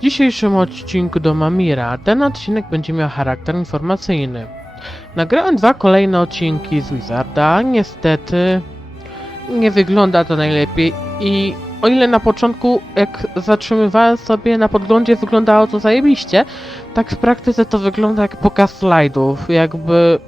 W dzisiejszym odcinku do Mamira ten odcinek będzie miał charakter informacyjny. Nagrałem dwa kolejne odcinki z Wizarda, niestety nie wygląda to najlepiej i o ile na początku jak zatrzymywałem sobie na podglądzie wyglądało to zajebiście, tak w praktyce to wygląda jak pokaz slajdów, jakby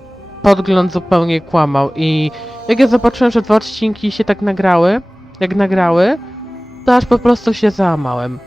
podgląd zupełnie kłamał i jak ja zobaczyłem, że dwa odcinki się tak nagrały, jak nagrały, to aż po prostu się załamałem.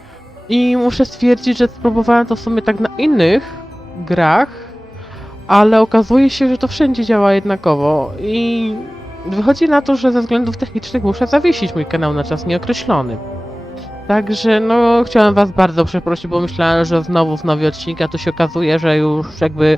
I muszę stwierdzić, że spróbowałem to w sumie tak na innych grach, ale okazuje się, że to wszędzie działa jednakowo i wychodzi na to, że ze względów technicznych muszę zawiesić mój kanał na czas nieokreślony. Także no chciałem was bardzo przeprosić, bo myślałem, że znowu nowy odcinek, a to się okazuje, że już jakby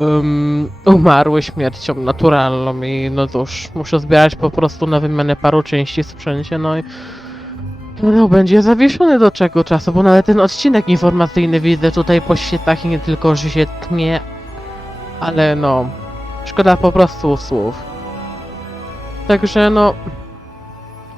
um, umarły śmiercią naturalną i no cóż, muszę zbierać po prostu na wymianę paru części w sprzęcie, no i no będzie zawieszony do czego czasu, bo nawet ten odcinek informacyjny widzę tutaj po świetach i nie tylko, że się tnie, ale no, szkoda po prostu słów. Także no,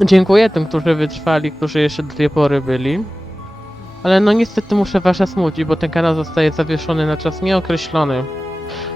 dziękuję tym, którzy wytrwali, którzy jeszcze do tej pory byli. Ale no niestety muszę was smucić, bo ten kanał zostaje zawieszony na czas nieokreślony.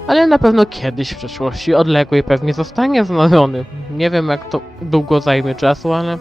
Ale na pewno kiedyś w przyszłości odległej pewnie zostanie wznowiony. Nie wiem jak to długo zajmie czasu, ale...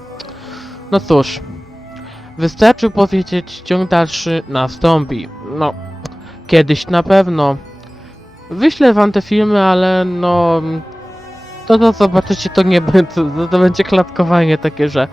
No cóż, wystarczy powiedzieć, ciąg dalszy nastąpi. No, kiedyś na pewno. Wyślę wam te filmy, ale no... To co zobaczycie to nie będzie, to, to będzie klatkowanie takie, że...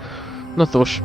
No cóż.